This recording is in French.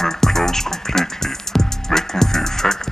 and close completely, making the effect